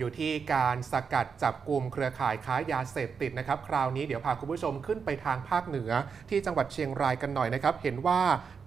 อยู่ที่การสกัดจับกลุ่มเครือข่ายค้ายาเสพติดนะครับ คราวนี้เดี๋ยวพาคุณผู้ชมขึ้นไปทางภาคเหนือที่จังหวัดเชียงรายกันหน่อยนะครับ เห็นว่า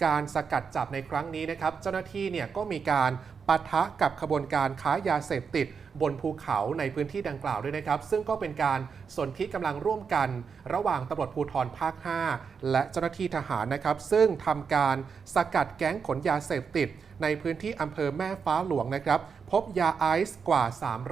การสกัดจับในครั้งนี้นะครับ เจ้าหน้าที่เนี่ยก็มีการปะทะกับขบวนการค้ายาเสพติด บนภูเขาในพื้นที่ดังกล่าวด้วยนะครับ ซึ่งก็เป็นการสนที่กำลังร่วมกัน ระหว่างตำรวจภูธรภาค 5 และเจ้าหน้าที่ทหารนะครับ ซึ่งทำการสกัดแก๊งขนยาเสพติด ในพื้นที่อำเภอแม่ฟ้าหลวงนะครับ พบยาไอซ์กว่า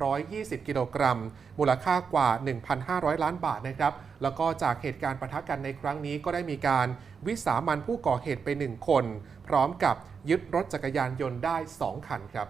320 กิโลกรัมมูลค่ากว่า 1,500 ล้านบาทนะครับ แล้วก็จากเหตุการณ์ปะทะกันในครั้งนี้ก็ได้มีการวิสามันผู้ก่อเหตุไป 1 คน พร้อมกับยึดรถจักรยานยนต์ได้ 2 คันครับ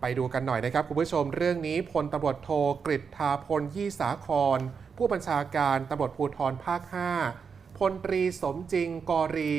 ไปดูกันหน่อยนะครับคุณผู้ชมเรื่องนี้พลตำรวจโทกฤษทาพลยี่สาคร ผู้บัญชาการตำรวจภูธรภาค 5 พลตรีสมจริงกอรี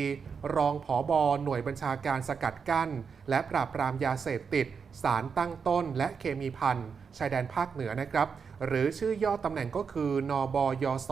รองผอบอหน่วยบัญชาการสกัดกั้น และปราบปรามยาเสพติด สารตั้งต้น และเคมีพันชายแดนภาคเหนือนะครับ หรือชื่อย่อตำแหน่งก็คือนบยศ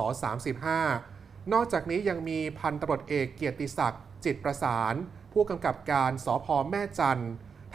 35 นอกจากนี้ยังมีพันตำรวจเอกเกียรติศักดิ์จิตประสาน ผู้กำกับการสพแม่จัน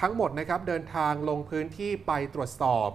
ทั้งหมดนะครับเดินทางลงพื้นที่ไปตรวจสอบ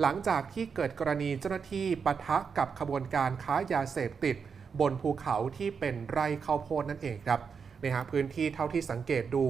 หลังจากที่เกิดกรณีเจ้าหน้าที่ปะทะกับขบวนการค้ายาเสพติด บนภูเขาที่เป็นไร่ข้าวโพดนั่นเองครับนะฮะพื้นที่เท่าที่สังเกตดู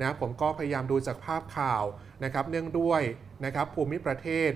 นะผมก็พยายามดูจากภาพข่าวนะครับ เนื่องด้วยนะครับภูมิประเทศ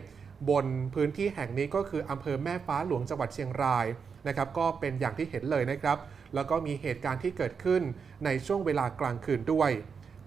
บนพื้นที่แห่งนี้ก็คืออำเภอแม่ฟ้าหลวงจังหวัดเชียงรายนะครับ ก็เป็นอย่างที่เห็นเลยนะครับ แล้วก็มีเหตุการณ์ที่เกิดขึ้นในช่วงเวลากลางคืนด้วย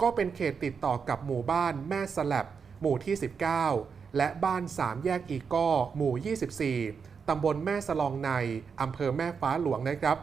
ก็เป็นเขตติดต่อกับหมู่บ้านแม่สลับหมู่ที่ 19 และบ้าน 3 แยกอีก้อหมู่ 24 ตำบลแม่สลองในอำเภอแม่ฟ้าหลวงนะครับ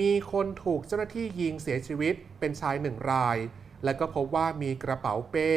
มีคนถูกเจ้าหน้าที่ยิงเสียชีวิตเป็นชายหนึ่งราย และก็พบว่ามีกระเป๋าเป้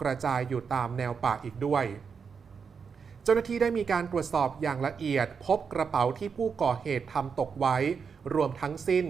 กระจายอยู่ตามแนวป่าอีกด้วย เจ้าหน้าที่ได้มีการตรวจสอบอย่างละเอียด พบกระเป๋าที่ผู้ก่อเหตุทำตกไว้ รวมทั้งสิ้น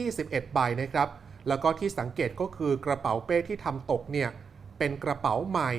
21 ใบนะครับ แล้วก็ที่สังเกตก็คือกระเป๋าเป้ที่ทำตกเนี่ยเป็นกระเป๋าใหม่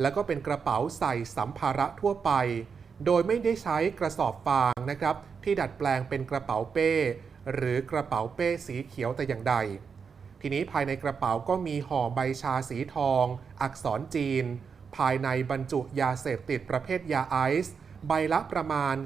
แล้วก็เป็นกระเป๋าใส่สัมภาระทั่วไป โดยไม่ได้ใช้กระสอบฟางนะครับ ที่ดัดแปลงเป็นกระเป๋าเป้ หรือกระเป๋าเป้สีเขียวแต่อย่างใด ทีนี้ภายในกระเป๋าก็มีห่อใบชาสีทอง อักษรจีน ภายในบรรจุยาเสพติดประเภทยาไอซ์ใบละประมาณ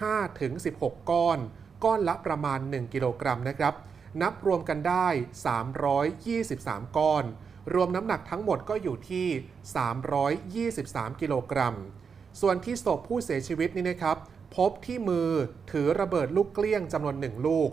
15-16 ก้อน ก้อนละประมาณ 1 กิโลกรัมนะครับ นับรวมกันได้ 323 ก้อน รวมน้ำหนักทั้งหมดก็อยู่ที่ 323 กิโลกรัม ส่วนที่ศพผู้เสียชีวิตนี่นะครับ พบที่มือถือระเบิดลูกเกลี้ยงจำนวนหนึ่งลูก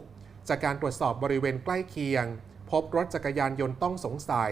จากการตรวจสอบบริเวณใกล้เคียง พบรถจักรยานยนต์ต้องสงสัย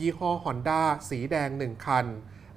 ยี่ห้อฮอนด้าสีแดง 1 คัน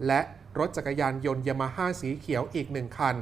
และรถจักรยานยนต์ยามาฮ่าสีเขียวอีก 1 คัน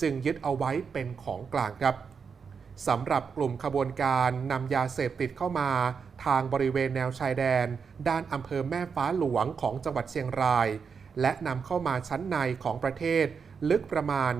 จึงยึดเอาไว้เป็นของกลางครับสำหรับกลุ่มขบวนการนำยาเสพติดเข้ามา ทางบริเวณแนวชายแดน ด้านอำเภอแม่ฟ้าหลวงของจังหวัดเชียงราย และนำเข้ามาชั้นในของประเทศ ลึกประมาณ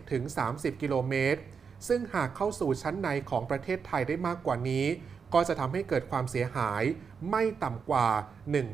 20-30 กิโลเมตร ซึ่งหากเข้าสู่ชั้นในของประเทศไทยได้มากกว่านี้ ก็จะทำให้เกิดความเสียหายไม่ต่ำกว่า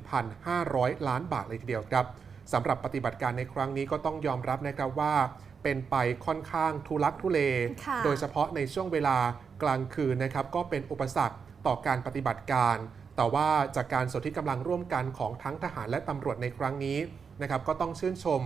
1,500 ล้านบาทเลยทีเดียวครับสำหรับปฏิบัติการในครั้งนี้ก็ต้องยอมรับนะครับว่า เป็นไปค่อนข้างทุลักทุเลค่ะโดยเฉพาะในช่วงเวลากลางคืนนะครับก็เป็นอุปสรรคต่อการปฏิบัติการ แต่ว่าจากการสนที่กำลังร่วมกันของทั้งทหารและตำรวจในครั้งนี้นะครับก็ต้องชื่นชม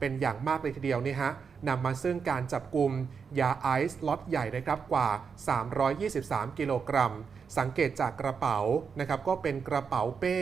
เป็นอย่างมากเลยทีเดียวนี่ฮะนำมาซึ่งการจับกลุ่มยาไอซ์ล็อตใหญ่นะครับกว่า 323 กิโลกรัม สังเกตจากกระเป๋านะครับก็เป็นกระเป๋าเป้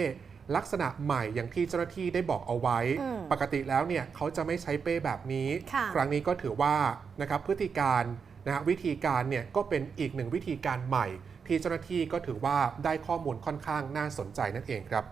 ลักษณะใหม่อย่างที่เจ้าหน้าที่ได้บอกเอาไว้อืมปกติแล้วเนี่ยเขาจะไม่ใช้เป้แบบนี้ค่ะครั้งนี้ก็ถือว่านะครับพฤติการ นะฮะวิธีการเนี่ยก็เป็นอีกหนึ่งวิธีการใหม่ ที่เจ้าหน้าที่ก็ถือว่าได้ข้อมูลค่อนข้างน่าสนใจนั่นเองครับ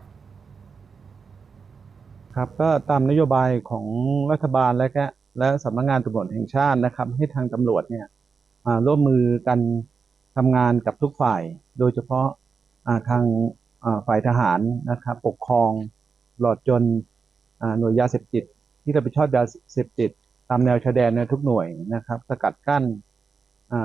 ครับก็ตามนโยบายของรัฐบาลและก็และสำนักงานตำรวจแห่งชาตินะครับ ให้ทางตำรวจเนี่ยร่วมมือกันทำงานกับทุกฝ่าย โดยเฉพาะาทางาฝ่ายทหารนะครับ ปกครองตลอดจนหน่วยยาเสพติด ที่รับผิดชอบยาเสพติด ตามแนวชายแดนในทุกหน่วยนะครับ สกัดกั้น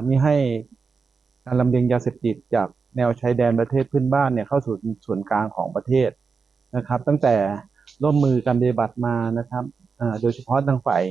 มิให้การลำเลียงยาเสพติดจากแนวชายแดนประเทศเพื่อนบ้านเนี่ยเข้าสู่ส่วนกลางของประเทศนะครับ ตั้งแต่ร่วมมือกันปฏิบัติมานะครับโดยเฉพาะทางฝ่าย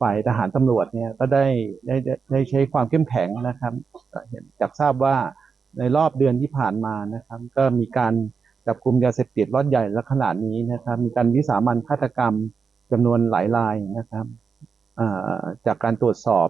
ฝ่ายทหารตำรวจเนี่ยก็ได้ได้ได้ได้ใช้ความเข้มแข็งนะครับเห็นจากทราบว่าในรอบเดือนที่ผ่านมานะครับ ก็มีการจับกลุ่มยาเสพติดล็อตใหญ่และขนาดนี้นะครับ มีการวิสามันฆาตกรรมจำนวนหลายรายนะครับจากการตรวจสอบ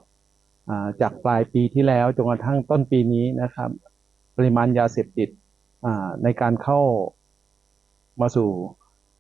จากปลายปีที่แล้วจนกระทั่งต้นปีนี้นะครับ ปริมาณยาเสพติดในการเข้ามาสู่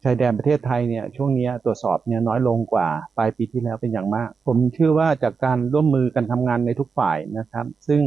ชายแดนประเทศไทยเนี่ยช่วงนี้ตรวจสอบเนี่ยน้อยลงกว่าปลายปีที่แล้วเป็นอย่างมาก ผมเชื่อว่าจากการร่วมมือกันทำงานในทุกฝ่ายนะครับ ซึ่ง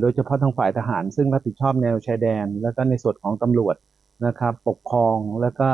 โดยเฉพาะทางฝ่ายทหาร ซึ่งรับผิดชอบแนวชายแดน แล้วก็ในส่วนของตำรวจนะครับ ปกครองแล้วก็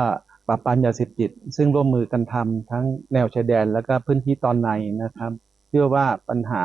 ปราบปรามยาเสพติด ซึ่งร่วมมือกันทำทั้งแนวชายแดน แล้วก็พื้นที่ตอนในนะครับ เชื่อว่าปัญหา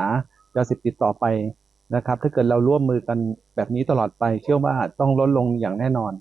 ยาเสพติดต่อไปนะครับ ถ้าเกิดเราร่วมมือกันแบบนี้ตลอดไป เชื่อว่าต้องลดลงอย่างแน่นอน